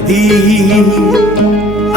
ਦੀ।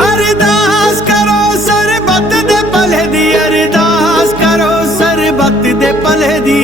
ਅਰਦਾਸ ਕਰੋ ਸਰਬੱਤ ਦੇ ਭਲੇ ਦੀ, ਅਰਦਾਸ ਕਰੋ ਸਰਬੱਤ ਦੇ ਭਲੇ ਦੀ।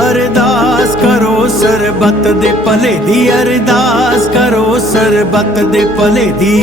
ਅਰਦਾਸ ਕਰੋ ਸਰਬੱਤ ਦੇ ਭਲੇ ਦੀ, ਅਰਦਾਸ ਕਰੋ ਸਰਬੱਤ ਦੇ ਭਲੇ ਦੀ।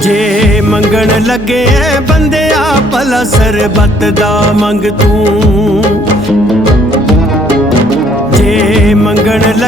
ਜੇ ਮੰਗਣ ਲੱਗੇ ਐ ਬੰਦਿਆ ਭਲਾ ਸਰਬੱਤ ਦਾ ਮੰਗ ਤੂੰ।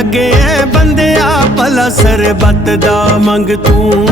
ਲੱਗੇ ਐ ਬੰਦਿਆ, ਭਲਾ ਸਰਬੱਤ ਦਾ ਮੰਗ ਤੂੰ।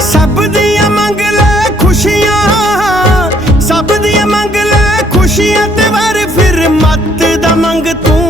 ਸਭ ਦੀਆਂ ਮੰਗ ਲੈ ਖੁਸ਼ੀਆਂ, ਸਭ ਦੀਆਂ ਮੰਗ ਲੈ ਖੁਸ਼ੀਆਂ ਤੇ ਵਾਰ ਫਿਰ ਮੱਤ ਦਾ ਮੰਗ ਤੂੰ।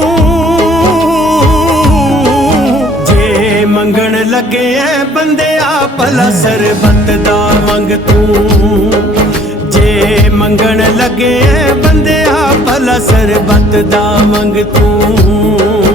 ਜੇ ਮੰਗਣ ਲੱਗੇ ਐ ਬੰਦਿਆ, ਭਲਾ ਸਰਬੱਤ ਦਾ ਮੰਗ ਤੂੰ। ਜੇ ਮੰਗਣ ਲੱਗੇ ਐ ਬੰਦਿਆ, ਭਲਾ ਸਰਬੱਤ ਦਾ ਮੰਗ ਤੂੰ।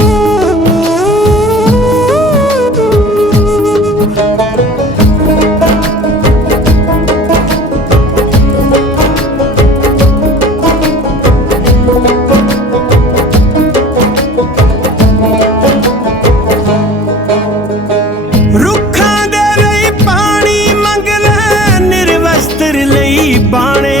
ਬਾਣੇ,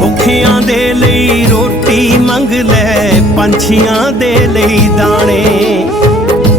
ਭੁੱਖਿਆਂ ਦੇ ਲਈ ਰੋਟੀ ਮੰਗ ਲੈ, ਪੰਛੀਆਂ ਦੇ ਲਈ ਦਾਣੇ।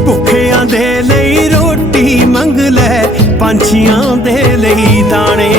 ਭੁੱਖਿਆਂ ਦੇ ਲਈ ਰੋਟੀ ਮੰਗ ਲੈ, ਪੰਛੀਆਂ ਦੇ ਲਈ ਦਾਣੇ।